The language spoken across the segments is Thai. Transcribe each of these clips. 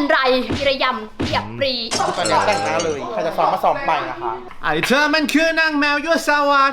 นไรพิระยำเหยียบปรีตอนนี้แต่งหน้าเลยใครจะซ้อมมาซ้อมไปนะคะไอ้เธอมันคือนางแมวยั่วสวัสด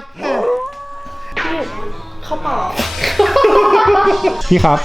พี่ครับ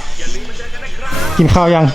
กินข้าวยัง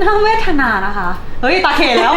น่าเวทนานะคะ เฮ้ย ตาเขแล้ว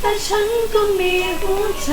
แต่ฉันก็มีหัวใจ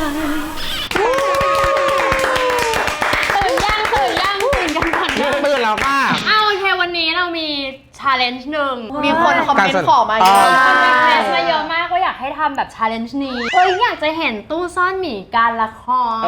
ตื่นยังตื่นยังตื่นกันก่อนนะตื่นแล้วค่ะเอาโอเควั นนี้เรามีชาเลนจ์หนึ่ง มีคนคอมเมนการสนต์ขอมาเยอะอ่ามีเมสมาเยอะมากก็อยากให้ทำแบบชาเลนจ์นี้ เฮ้ยอยากจะเห็นตู้ซ่อนหมีการละคร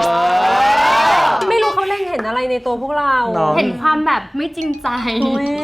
ไม่รู้เขาเล่งเห็นอะไรในตัวพวกเราเนาะเห็นความแบบไม่จริงใจ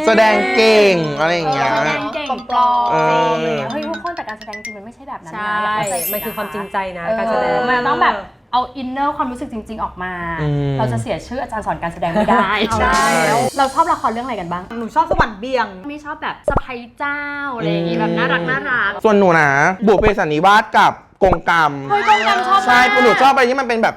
แสดงเก่งอะไรอย่างเงี้ย แสดงเก่งปลอมเออ อะไรอย่างเงี้ยเฮ้ยทุกคนแต่การแสดงจริงมันไม่ใช่แบบนั้นนะใช่อย่าเข้าใจมันคือความจริงใจนะเออการแสดงมันต้องแบบ เอาอินเนอร์ความรู้สึกจริง ๆ ออกมา อืม เราจะเสียชื่ออาจารย์สอนการแสดงไม่ได้ ใช่แล้วเราชอบละครเรื่องอะไรกันบ้าง หนูชอบสวรรค์เบี่ยง ไม่ชอบแบบสะพายเจ้าอะไรอย่างงี้แบบน่ารักน่ารักส่วนหนูนะบุพเพสันนิวาสกับกงกรรม เฮ้ยกงกรรมชอบมาก ใช่หนูชอบอะไรที่มันเป็นแบบ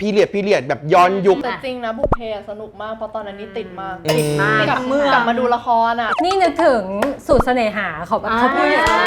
พีเรียดพีเรียดแบบย้อนยุค แต่จริงนะบุพเพอะสนุกมากเพราะตอนนั้นนี่ติดมากติดมาก กลับมือกลับมาดูละครอะ นี่นึกถึงสูตรเสน่หาเขาแบบเขาพูดอย่างนี้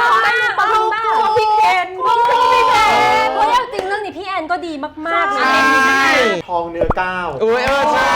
ปลาบ้า เนื้อก้าวเออเออใช่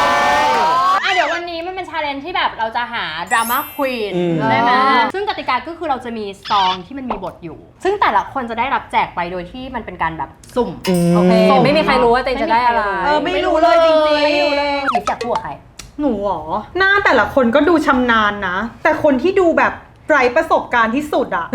อะเดี๋ยววันนี้มันเป็นชาเลนจ์ที่แบบเราจะหาดราม่าควีนอืม ได้ไหมซึ่งกติกาก็คือเราจะมีซองที่มันมีบทอยู่ ซึ่งแต่ละคนจะได้รับแจกไปโดยที่มันเป็นการแบบสุ่มโอเคไม่มีใครรู้ว่าตัวเองจะได้อะไร เออไม่รู้เลยจริงๆ ไม่รู้เลยหยิบจากคู่กับใคร หนูเหรอหน้าแต่ละคนก็ดูชำนาญนะ แต่คนที่ดูแบบไร้ประสบการณ์ที่สุดอะ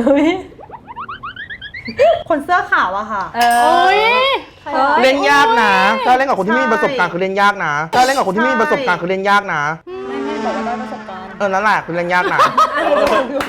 คนเสื้อขาวอะค่ะเอ้ย เล่นยากนะ ถ้าเล่นกับคนที่ไม่มีประสบการณ์คือเล่นยากนะ ถ้าเล่นกับคนที่ไม่มีประสบการณ์คือเล่นยากนะ ไม่ไม่บอกว่าได้ประสบการณ์เออ นั่นแหละคือเล่นยากนะ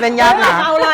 เล่นยากนะ เอาอะไร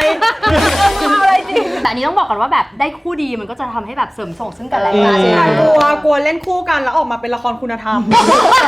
แต่อันนี้ต้องบอกก่อนว่าแบบได้คู่ดีมันก็จะทำให้แบบเสริมส่งซึ่งกันและกันอืมใช่กลัวกลัวเล่นคู่กันแล้วออกมาเป็นละครคุณธรรม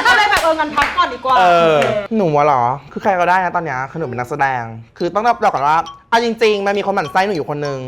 ก็เลยแบบเอองันพักก่อนดีกว่าเออ หนูอะเหรอ คือใครก็ได้นะตอนเนี้ยคือหนูเป็นนักแสดง คือต้องบอกก่อนว่าเอาจริง ๆ มันมีคนหมั่นไส้หนูอยู่คนนึง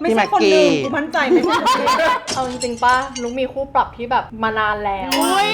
ไม่พี่ใช่แม็กคนหนึ่งกี้กูมั่นใจไม่ใช่คนหนึ่งเอาจริงๆป่ะนุกมีคู่ปรับที่แบบมานานแล้วอะอุ้ย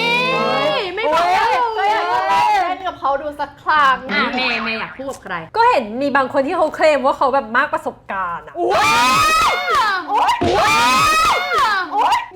ไม่บอกก็อยากจะลองเล่นกับเขาดูสักครั้งอะเมย์เมย์อยากคู่กับใคร ก็เห็นมีบางคนที่เขาเคลมว่าเขาแบบมากประสบการณ์อะ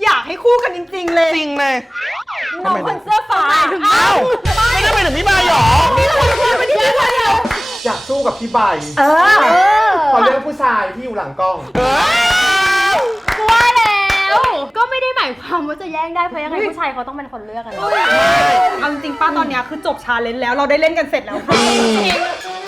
อยากให้คู่กันจริง ๆ เลยจริงเลยน้องคนเสื้อฟ้าเอ้าไม่ได้ไปถึงพี่บายหรอ อยากสู้กับพี่ใบเออพอเรื่องผู้ชายที่อยู่หลังกล้องกลัวแล้ว ก็ไม่ได้หมายความว่าจะแย่งได้เพราะยังไงผู้ชายเขาต้องเป็นคนเลือกกันเนอะเอาจริงๆป้าตอนเนี้ยคือจบชาเลนจ์แล้วเราได้เล่นกันเสร็จแล้วค่ะ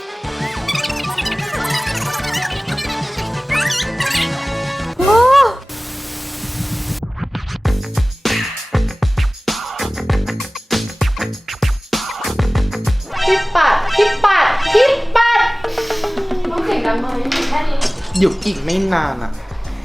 ค่นี้อยู่อีกไม่นานอะ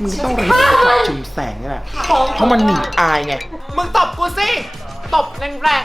มึงต้องรีบชุมแสงนี่แหละเพราะมันหนีอายไง มึงตบกูสิ ตบแรง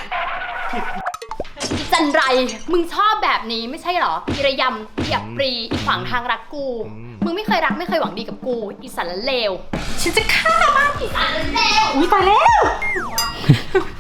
จันไร มึงชอบแบบนี้ไม่ใช่เหรอพิระยำเหยียบปรีอีขวางทางรักกู มึงไม่เคยรักไม่เคยหวังดีกับกู อีสันละเลว ฉันจะฆ่ามันอีสันละเลวอุ้ยตายแล้ว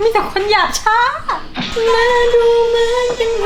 มีแต่คนหยาบช้า มาดูเหมือนเป็นไง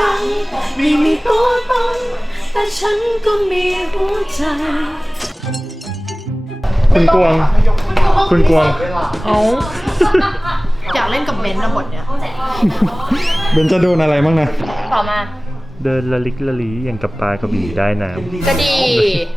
ไม่มีตัวตนแต่ฉันก็มีหัวใจ คุณกวง คุณกวงอยากเล่นกับเบนซ์นะบทเนี้ย เบนจะโดนอะไรบ้างนะ ต่อมา เดินละลิกละลีอย่างกับปลากระบี่ได้น้ำก็ดี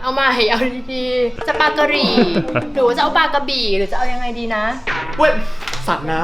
เอามาให้เอาดีๆจะปลากระหรี่หรือว่าจะเอาปลากระบี่หรือจะเอายังไงดีนะๆเว้ยสัตว์น้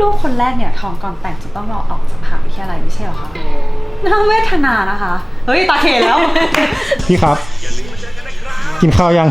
ลูกคนแรกเนี่ยท้องก่อนแต่งจะต้องรอออกจากมหาวิทยาลัยไม่ใช่เหรอคะน่าเวทนานะคะ เฮ้ยตาเขแล้ว พี่ครับ กินข้าวยัง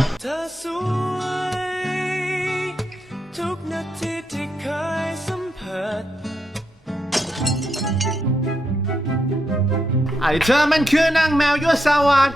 ไอ้เธอมันคือนางแมวยั่วสวัสด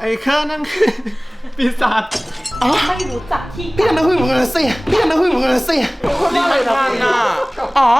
ไอ้เธอนั่นคือปีศาจพี่ทำไมพูดเหมือนกันสิพี่ทำไมพูดเหมือนกันสิพี่ทำอะไรทำน่ะอ๋อ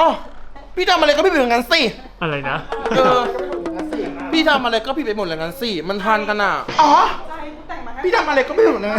พี่ทำอะไรก็พี่เป็นเหมือนกันสิอะไรนะ เออ พี่ทำอะไรก็พี่ไปหมดเลยงั้นสิมันทันกันอะ อ๋อ พี่ทำอะไรก็ไม่หมดเลย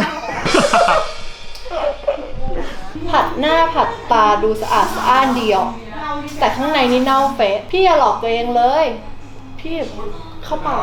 ผัดหน้าผัดตาดูสะอาดสะอ้านดีออกแต่ข้างในนี่เน่าเฟะพี่อย่าหลอกตัวเองเลย พี่เข้าเปล่า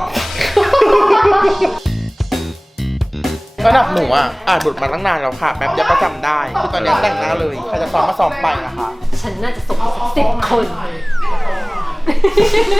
ระดับหนูอะอ่านบทมาตั้งนานแล้วค่ะแป๊บเดียวก็จำได้คือตอนนี้แต่งหน้าเลยใครจะซ้อมมาซ้อมไปนะคะฉันน่าจะส่งสักสิบคน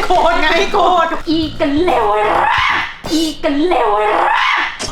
โกรธไงโกรธอีกันเร็วอะอีกันเร็วอะ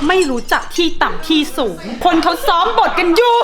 ไม่รู้จักที่ต่ำที่สูง คนเขาซ้อมบทกันอยู่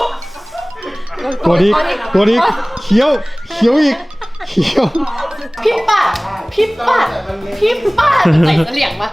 ตัวดิกตัวดิกเขียวเขียวอีกเขียวพี่ปัดพี่ปัดพี่ปัดใส่เสลี่ยงมา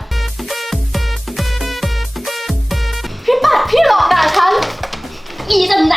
พี่ปัดพี่หลอกด่าฉัน อีจันไร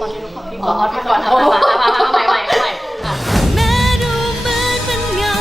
ตอนนี้รู้ความพี่ก่อนเอาถ้าก่อนเอามาเอามาเอาใหม่ใหม่ใหม่อะแม้ดูเหมือนเป็นเงา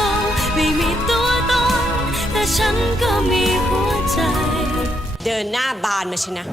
ไม่มีตัวตนแต่ฉันก็มีหัวใจเดินหน้าบานมาชนะ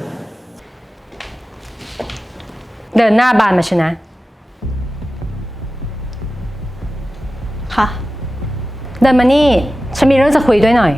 เดินหน้าบานมาชนะ ค่ะ เดินมานี่ ฉันมีเรื่องจะคุยด้วยหน่อย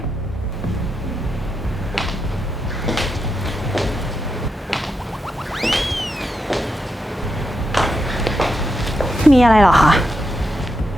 มีอะไรเหรอคะ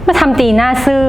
มาทำตีหน้าซื่อ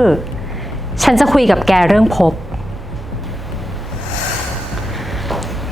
ฉันจะคุยกับแกเรื่องพบ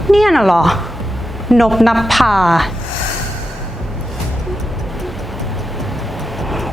เนี่ยน่ะเหรอ นบนับพา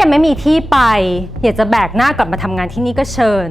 แกไม่มีที่ไป อยากจะแบกหน้ากลับมาทำงานที่นี่ก็เชิญ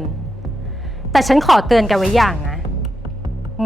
แต่ฉันขอเตือนแกไว้อย่างนะ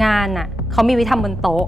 งานน่ะเขามีไวิธำบนโต๊ะ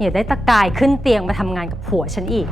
อย่าได้ตะกายขึ้นเตียงมาทำงานกับผัวฉันอีก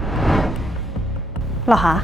เหรอคะ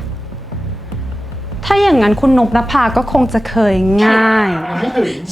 ถ้าอย่างนั้นคุณนบนภาก็คงจะเคยง่าย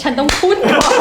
ฉันต้องพูดก่อน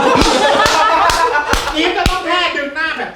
นี่ก็ต้องแค่ดึงหน้าแบบ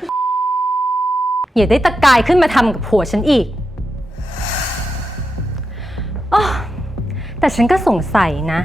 อย่าได้ตะกายขึ้นมาทำกับผัวฉันอีก อ้อแต่ฉันก็สงสัยนะ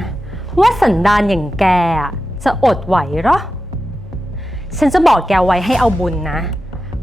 ว่าสันดานอย่างแกอะจะอดไหวเหรอ ฉันจะบอกแกไว้ให้เอาบุญนะ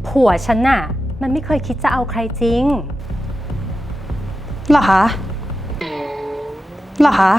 ผัวฉันน่ะ มันไม่เคยคิดจะเอาใครจริง เหรอคะเหรอคะ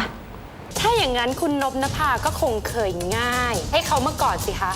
ถ้าอย่างนั้นคุณนบนภาก็คงเคยง่าย ให้เขามาก่อนสิคะ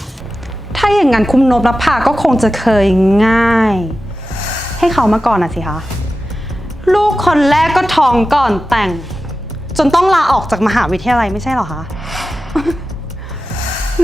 ถ้าอย่างนั้นคุณนบนภาก็คงจะเคยง่าย ให้เขามาก่อนน่ะสิคะ ลูกคนแรกก็ท้องก่อนแต่ง จนต้องลาออกจากมหาวิทยาลัยไม่ใช่เหรอคะ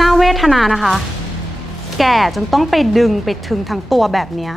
น่าเวทนานะคะ แก่จนต้องไปดึงไปถึงทั้งตัวแบบเนี้ย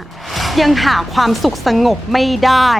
ยังหาความสุขสงบไม่ได้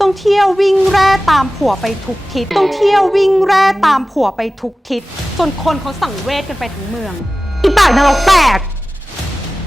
ต้องเที่ยววิ่งแร่ตามผัวไปทุกทิศ ต้องเที่ยววิ่งแร่ตามผัวไปทุกทิศ จนคนเขาสั่งเวทกันไปทั้งเมือง อีปากนรกแตก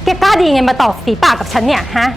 แกกล้าดีไงมาตอกฝีปากกับฉันเนี่ยฮะ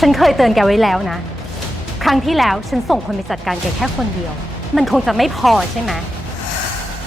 ฉันเคยเตือนแกไว้แล้วนะ ครั้งที่แล้วฉันส่งคนไปจัดการแกแค่คนเดียว มันคงจะไม่พอใช่ไหม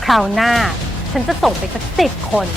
คราวหน้าฉันจะส่งไปสักสิบคน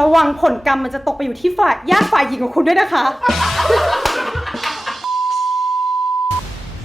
ระวังผลกรรมมันจะตกไปอยู่ที่ฝ่ายญาติฝ่ายหญิงของคุณด้วยนะคะ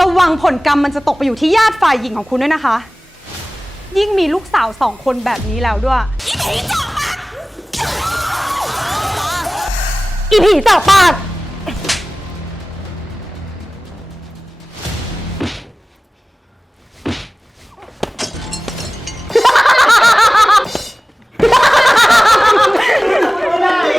ระวังผลกรรมมันจะตกไปอยู่ที่ญาติฝ่ายหญิงของคุณด้วยนะคะ ยิ่งมีลูกสาวสองคนแบบนี้แล้วด้วย อีผีเจ่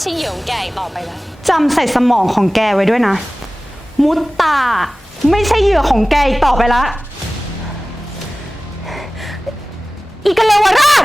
ใช่เหยื่อของแกอีต่อไปแล้ว จำใส่สมองของแกไว้ด้วยนะ มุตตาไม่ใช่เหยื่อของแกต่อไปละ อีกเลวราช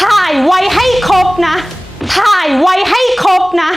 ถ่ายไว้ให้ครบนะ ถ่ายไว้ให้ครบนะ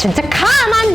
ฉันจะฆ่ามัน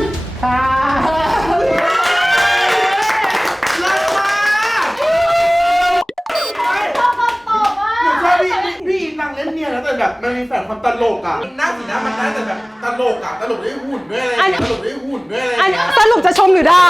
หนูชอบพี่พี่นางเล่นเนี่ยนะแต่แบบมันมีแฝงความตลกอะหน้าสีหน้ามันน่าจะแบบตลกอะตลกด้วยหุ่นด้วยอะไรอย่างเงี้ยตลกด้วยหุ่นด้วยอะไรออัย่างเงี้ยสรุปจะชมหรือด่า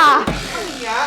อย่างเงี้ย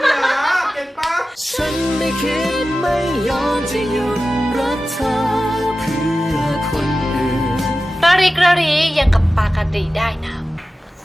เนี่ยเก็ตปะ ฉันไม่คิดไม่ยอมจะหยุดรักเธอเพื่อคนอื่น ระริกระรียังกับปลากระดีได้น้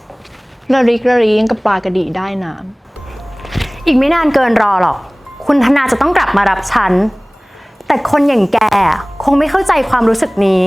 ำระริกระรียังกับปลากระดีได้น้อีกไม่นานเกินรอหรอก คุณธนาจะต้องกลับมารับฉัน แต่คนอย่างแกคงไม่เข้าใจความรู้สึกนี้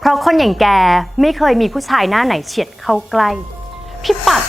เพราะคนอย่างแกไม่เคยมีผู้ชายหน้าไหนเฉียดเข้าใกล้ำพี่ปัด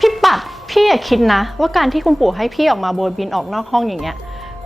พี่ปัด พี่อย่าคิดนะ ว่าการที่คุณปู่ให้พี่ออกมาโบยบินออกนอกห้องอย่างเงี้ย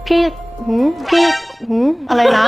พี่หืมพี่หืมอะไรนะ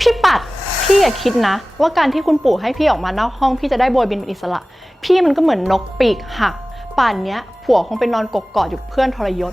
พี่ปัดพี่อย่าคิดนะ ว่าการที่คุณปู่ให้พี่ออกมานอกห้องพี่จะได้โบยบินเป็นอิสระ พี่มันก็เหมือนนกปีกหัก ป่านเนี้ยผัวคงไปนอนกกกอดอยู่กับเพื่อนทรยศ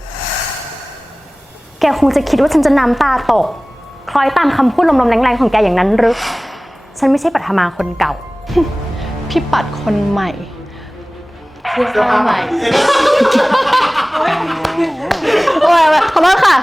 แกคงจะคิดว่าฉันจะน้ำตาตก คล้อยตามคำพูดลมๆแรงๆของแกอย่างนั้นหรือฉันไม่ใช่ปัทมาคนเก่า พี่ปัดคนใหม่เสื้อผ้าใหม่โอ้ยขอโทษค่ะ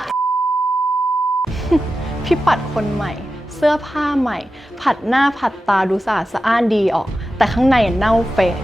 พี่ปัดคนใหม่เสื้อผ้าใหม่ ผัดหน้าผัดตาดูสะอาดสะอ้านดีออก แต่ข้างในเน่าเฟะ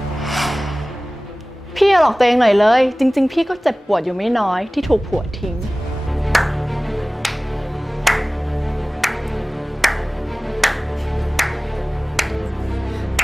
พี่อย่าหลอกตัวเองหน่อยเลย จริง ๆ พี่ก็เจ็บปวดอยู่ไม่น้อยที่ถูกผัวทิ้ง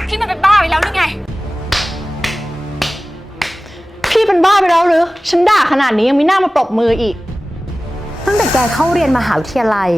พี่มันเป็นบ้าไปแล้วหรือไง พี่เป็นบ้าไปแล้วหรือ ฉันด่าขนาดนี้ยังมีหน้ามาปรบมืออีก ตั้งแต่แกเข้าเรียนมหาวิทยาลัย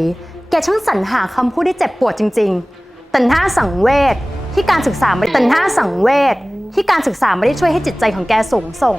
แกช่างสรรหาคำพูดได้เจ็บปวดจริง ๆ แต่หน้าสังเวชที่การศึกษาไม่แต่หน้าสังเวชที่การศึกษาไม่ได้ช่วยให้จิตใจของแกสูงส่ง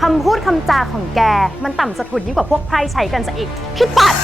คำพูดคำจาของแก มันต่ำสะทุนยิ่งกว่าพวกไพร่ใช้กันซะอีก พี่ปัด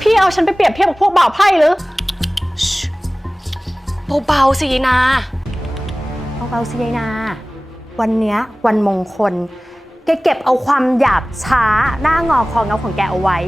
พี่เอาฉันไปเปรียบเทียบกับพวกบ่าวไพ่หรือเบาๆสิยายนาเบาๆสิยายนา วันเนี้ยวันมงคล แกเก็บเอาความหยาบช้าหน้างอคอเงาของแกเอาไว้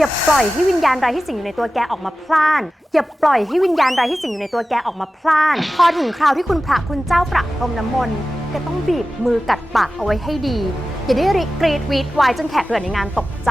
อย่าปล่อยให้วิญญาณร้ายที่สิงอยู่ในตัวแกออกมาพล่าน อย่าปล่อยให้วิญญาณร้ายที่สิงอยู่ในตัวแกออกมาพล่าน พอถึงคราวที่คุณพระคุณเจ้าประพรมน้ำมนต์แกต้องบีบมือกัดปากเอาไว้ให้ดี อย่าได้ริกรีดวีดวายจนแขกเหลือในงานตกใจ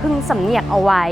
พึงสำเนียกเอาไว้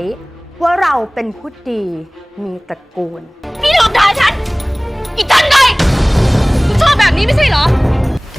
ว่าเราเป็นผู้ดีมีตระกูล พี่หลอกด่าฉัน อีจันไดคุณชอบแบบนี้ไม่ใช่เหรอ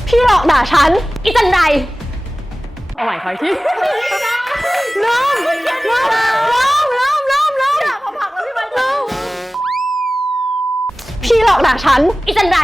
พี่หลอกด่าฉัน อีจันไร เอาใหม่คอยที่เริ่มเริ่มเริ่มเริ่มเริ่มเริ่มพอผักแล้วพี่ใบเริ่มพี่หลอกด่าฉัน อีจันไร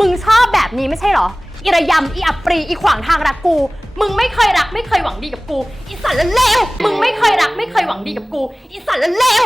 มึงชอบแบบนี้ไม่ใช่เหรอ อีระยำ อีอัปรี อีขวางทางรักกู มึงไม่เคยรักไม่เคยหวังดีกับกู อีสันละเลว มึงไม่เคยรักไม่เคยหวังดีกับกู อีสันละเลว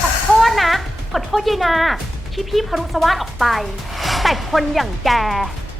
ขอโทษนะ ขอโทษยายนา ที่พี่พรุสวาสออกไป แต่คนอย่างแก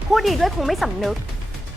พูดดีด้วยคงไม่สำนึก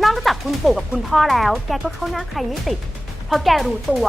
นอกจากคุณปู่กับคุณพ่อแล้ว แกก็เข้าหน้าใครไม่ติด เพราะแกรู้ตัว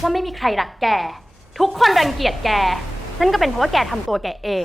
ว่าไม่มีใครรักแก ทุกคนรังเกียจแก นั่นก็เป็นเพราะว่าแกทำตัวแกเอง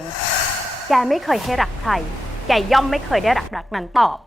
แกไม่เคยให้รักใคร แกย่อมไม่เคยได้รักรักนั้นตอบ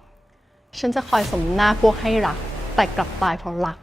ฉันจะคอยสมหน้าพวกให้รัก แต่กลับตายเพราะรัก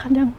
คันยัง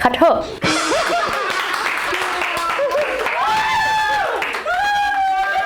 คัดเถอะ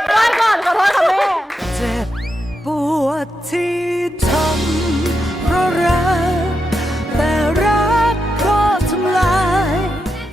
ไหว้ก่อนขอโทษค่ะแม่ เจ็บปวดที่ทำเพราะรัก แต่รักก็ทำลาย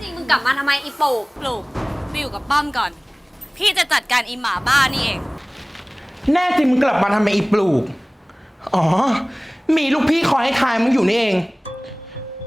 จริงมึงกลับมาทำไมอีโปกปลูกไปอยู่กับป้อมก่อน พี่จะจัดการอีหมาบ้านี่เอง แน่จริงมึงกลับมาทำไมอีปลูก อ๋อ มีลูกพี่คอยให้ทายมึงอยู่นี่เอง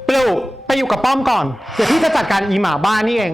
ปลูก ไปอยู่กับป้อมก่อน เดี๋ยวพี่จะจัดการอีหมาบ้านนี่เอง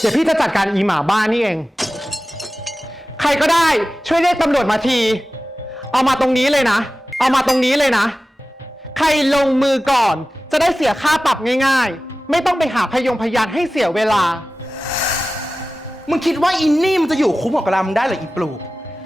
เดี๋ยวพี่จะจัดการอีหมาบ้านนี่เอง ใครก็ได้ช่วยเรียกตำรวจมาที เอามาตรงนี้เลยนะ เอามาตรงนี้เลยนะ ใครลงมือก่อน จะได้เสียค่าปรับง่าย ๆ ไม่ต้องไปหาพยงพยานให้เสียเวลา มึงคิดว่าอินนี่มันจะอยู่คุ้มกับกเรามึงได้เหรออีปลูก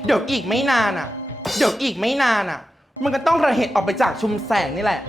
เดี๋ยวอีกไม่นานอะ เดี๋ยวอีกไม่นานอะ มันก็ต้องระเหตุออกไปจากชุมแสงนี่แหละ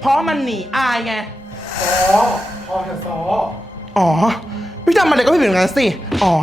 เพราะมันหนีอายไง ซอพอเถอะซออ๋อ พี่ทำอะไรก็ไม่เป็นอย่างนั้นสิ อ๋อ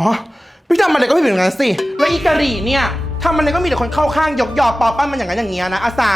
พี่ทำอะไรก็ไม่เป็นอย่างนั้นสิ แล้วอีกะหรี่เนี่ยทำอะไรก็มีแต่คนเข้าข้างยกยอปอปั้นมันอย่างนั้นอย่างเงี้ยนะอาซา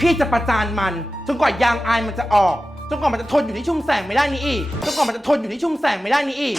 พี่จะประจานมันจนกว่ายางอายมันจะออก จนกว่ามันจะทนอยู่ที่ชุ่มแสงไม่ได้นี่อีก จนกว่ามันจะทนอยู่ที่ชุ่มแสงไม่ได้นี่อีก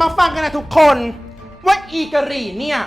มาฟังกันนะทุกคนว่าอีกะหรี่เนี่ย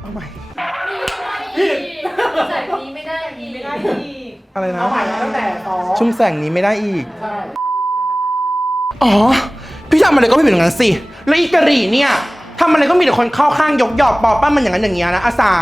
เอาใหม่แบบนี้ไม่ได้แบบนี้ไม่ได้อะไรนะ เอาใหม่ตั้งแต่ชุ่มแสงนี้ไม่ได้อีกอ๋อ พี่ทำอะไรก็ไม่เป็นอย่างนั้นสิ แล้วอีกะหรี่เนี่ยทำอะไรก็มีแต่คนเข้าข้างยกยอปอปั้นมันอย่างนั้นอย่างเงี้ยนะอาซา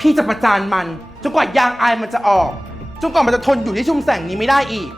พี่จะประจานมันจนกว่ายางอายมันจะออกจนกว่ามันจะทนอยู่ที่ชุ่มแสงนี้ไม่ได้อีก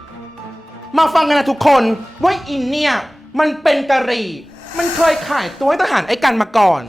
มาฟังกันนะทุกคนว่าอินเนี่ยมันเป็นกะหรี่ มันเคยขายตัวให้ทหารไอ้กันมาก่อน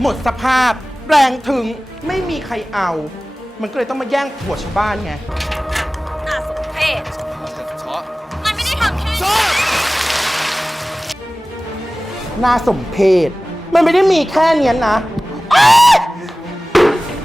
หมดสภาพ แรงถึงไม่มีใครเอา มันก็เลยต้องมาแย่งผัวชาวบ้านไง น่าสมเพชมันไม่ได้มีแค่เนี้ยนะ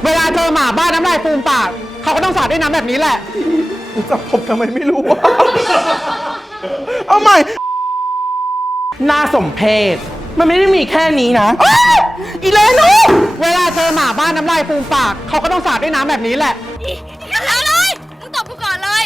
เวลาเจอหมาบ้านน้ำลายฟูมปาก เขาก็ต้องสาดด้วยน้ำแบบนี้แหละ จับผมทำไมไม่รู้วะ เอาใหม่ น่าสมเพชมันไม่ได้มีแค่นี้นะอ้าวอีเลนูเวลาเจอหมาบ้านน้ำลายฟูมปาก เขาก็ต้องสาดด้วยน้ำแบบนี้แหละอีกแล้วเลย มึงตบกูก่อนเลย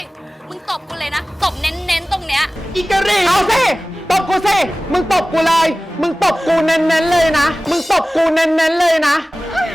มึงตบกูเลยนะ ตบเน้นๆตรงเนี้ย อีกะหรี่เอาสิ ตบกูสิ มึงตบกูเลย มึงตบกูเน้นๆเลยนะ มึงตบกูเน้นๆเลยนะ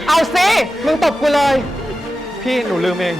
เอาสิ มึงตบกูเลย พี่หนูลืมเอง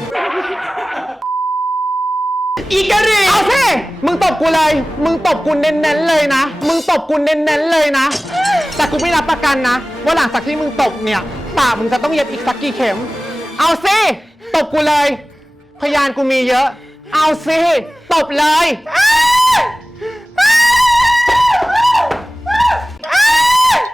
อีกะหรี่เอาสิ มึงตบกูเลย มึงตบกูเน้นๆเลยนะ มึงตบกูเน้นๆเลยนะ แต่กูไม่รับประกันนะ ว่าหลังจากที่มึงตบเนี่ย ปากมึงจะต้องเย็บอีกสักกี่เข็ม เอาสิ ตบกูเลย พยานกูมีเยอะ เอาสิ ตบเลย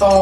ซอ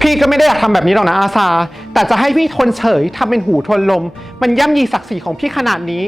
พี่ก็ไม่ได้อยากทำแบบนี้หรอกนะอาซา แต่จะให้พี่ทนเฉยทำเป็นหูทนลม มันย่ำยีศักดิ์ศรีของพี่ขนาดนี้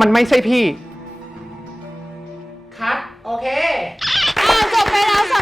มันไม่ใช่พี่ คัด โอเค อะจบไปแล้วส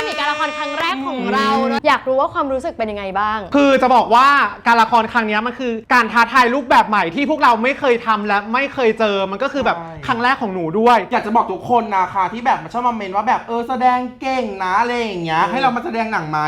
ำหรับตู้ซ่อนหมีการละครครั้งแรกของเราเนอะอยากรู้ว่าความรู้สึกเป็นยังไงบ้าง คือจะบอกว่าการละครครั้งนี้มันคือการท้าทายรูปแบบใหม่ที่พวกเราไม่เคยทำและไม่เคยเจอมันก็คือแบบใช่ ครั้งแรกของหนูด้วย อยากจะบอกทุกคนนะคะที่แบบมาชอบมาเมนว่าแบบเออแสดงเก่งนะอะไรอย่างเงี้ยให้เรามาแสดงหนังไหม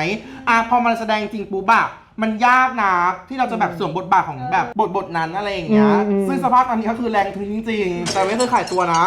อะพอมาแสดงจริงปุ๊บอะ มันยากนะที่เราจะแบบสวมบทบาทของแบบบทบทนั้นอะไรอย่างเงี้ย อืม ซึ่งสภาพตอนนี้ก็คือแรงถึงจริงๆ แต่ไม่เคยขายตัวนะ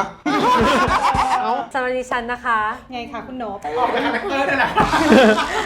สำหรับดิฉันนะคะ ไงคะคุณนบ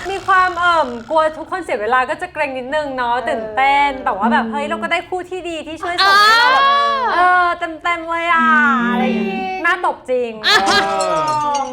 มีความเอ่มกลัวทุกคนเสียเวลาก็จะเกรงนิดนึงเนาะตื่นเต้น แต่ว่าแบบเฮ้ยเราก็ได้คู่ที่ดีที่ช่วยส่งให้เราแบบเออเต็มเต็มๆเลยอะอะไรอย่างงี้น่าตบจริง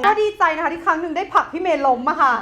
ก็ดีใจนะคะที่ครั้งหนึ่งได้ผลักพี่เมย์ล้มอะค่ะ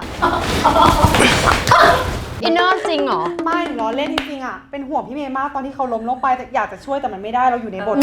อินเนอร์จริงเหรอ ไม่หนูล้อเล่นจริงๆอะเป็นห่วงพี่เมย์มากตอนที่เขาล้มลงไปแต่อยากจะช่วยแต่มันไม่ได้เราอยู่ในบท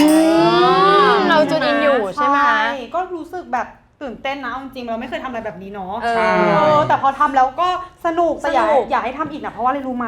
เราจูนอินอยู่ใช่ไหม ก็รู้สึกแบบ ตื่นเต้นนะเอาจริงๆเราไม่เคยทำอะไรแบบนี้เนาะเออใช่เออแต่พอทำแล้วก็สนุกแต่อย่าสนุก อย่าให้ทำอีกนะเพราะว่าอะไรรู้ไหม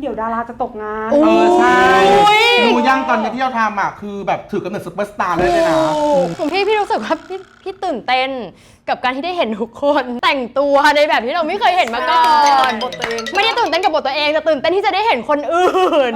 เดี๋ยวดาราจะตกงานเออใช่ดูยังตอนนี้ที่เราทำอะคือแบบถือกำเนิดซุปเปอร์สตาร์เลยนะของพี่พี่รู้สึกว่าพี่พี่ตื่นเต้นกับการที่ได้เห็นทุกคนแต่งตัวในแบบที่เราไม่เคยเห็นมาก่อนไม่ได้ตื่นเต้นกับบทตัวเองแต่ตื่นเต้นที่จะได้เห็นคนอื่น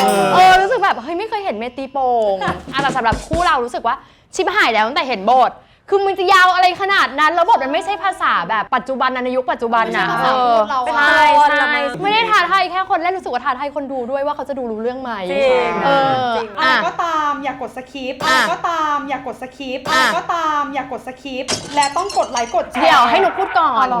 เออรู้สึกแบบเฮ้ยไม่เคยเห็นเมตีโป่งอะแต่สำหรับคู่เรารู้สึกว่าชิบหายแล้วตั้งแต่เห็นบท คือมันจะยาวอะไรขนาดนั้น แล้วบทมันไม่ใช่ภาษาแบบปัจจุบันนะในยุคปัจจุบันนะไม่ใช่ภาษาเออพูดเราอะ ใช่เป็นใช่ละไมไม่ได้ท้าทายแค่คนเล่นรู้สึกว่าท้าทายคนดูด้วยว่าเขาจะดูรู้เรื่องไหมจริง เออจริงอะไรอะ ก็ตามอย่ากกดสคิปอะอะไรก็ตามอย่ากกดสคิปอะอะไรก็ตามอย่ากกดสคิปและต้องกดไลค์กดแชร์ เดี๋ยวให้หนูพูดก่อนอ๋อเหรอ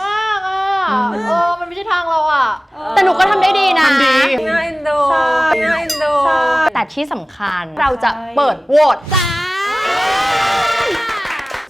ยากอะ เออ มันไม่ใช่ทางเราอะ แต่หนูก็ทำได้ดีนะ ทำดี น่าเอ็นดูใช่น่าเอ็นดูใช่แต่ที่สำคัญเราจะเปิดโหวตจ้า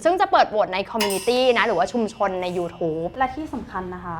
ซึ่งจะเปิดโหวตในคอมมูนิตี้นะ หรือว่าชุมชนใน YouTube และที่สำคัญนะคะ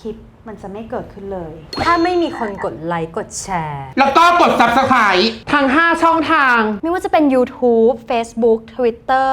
คลิปมันจะไม่เกิดขึ้นเลย ถ้าไม่มีคนกดไลค์กดแชร์ แล้วก็กด subscribe ทั้ง5 ช่องทาง ไม่ว่าจะเป็น YouTube Facebook Twitter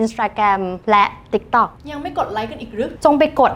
Instagram และ TikTok ยังไม่กดไลค์กันอีกหรือจงไปกด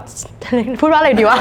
พูดว่าอะไรดีวะ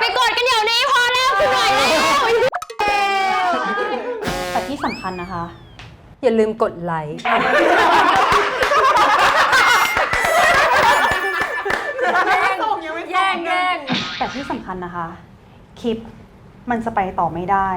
ไปกดกันเดี๋ยวนี้พอแล้วคือหน่อยแล้วแต่ที่สำคัญนะคะ อย่าลืมกดไลค์ แย่งแย่ง แต่ ที่สำคัญนะคะ คลิปมันจะไปต่อไม่ได้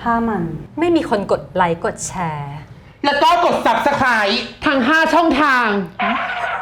ถ้ามันไม่มีคนกดไลค์กดแชร์ แล้วก็กด subscribe ทาง 5 ช่องทาง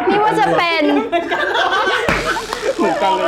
ไม่ว่าจะเป็นเหมือนกันเล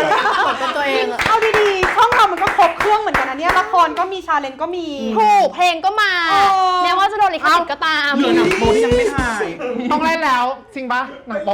ยอะกดเป็นตัวเองอะเอาดีๆ ช่องเรามันก็ครบเครื่องเหมือนกันนะเนี่ย ละครก็มีชาเลนจ์ก็มี ถูกเพลงก็มาเออ แม้ว่าจะโดนลิขสิทธิ์ก็ตาม เหลือหนังโปที่ยังไม่ถ่าย ต้องเล่นแล้ว จริงปะหนังโป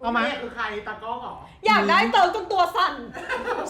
เอาไหมอยากได้เติมจนตัวสั่น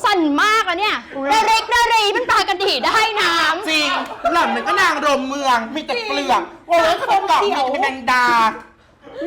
สั่นมากอะเนี่ยระริกระรีมันปลากระดีได้น้จริง หล่อนมันก็นางรมเมือง มีแต่เปลือกโอ้ยคนหลอกมีแต่แมงดา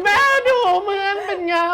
แม่ดูเหมือนเป็นเงา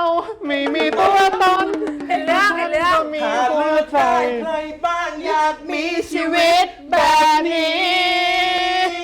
ไม่มีตัวตนเห็นเรื่องเห็นเรื่องมีหัวใจ ใครบ้างอยากมีชีวิตแบบนี้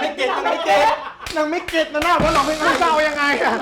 ไม่เก็ตนางไม่เก็ต นางไม่เก็ตนะน่าว่าน้องเพลงจะเอายังไงอะ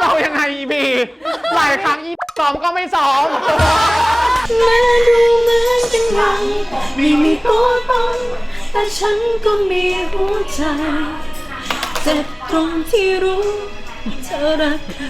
จะเอายังไงอีบีหลายครั้งอีซ้อมก็ไม่ซ้อมแม้ดูเหมือนเป็นเงาไม่มีตัวตนแต่ฉันก็มีหัวใจ เจ็บตรงที่รู้ว่าเธอรักใคร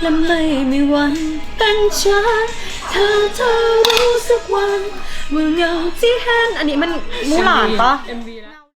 และไม่มีวันเป็นฉันเธอเธอรู้สักวันว่าเงาที่เห็นอันนี้มันมูหลานปะ MV นะ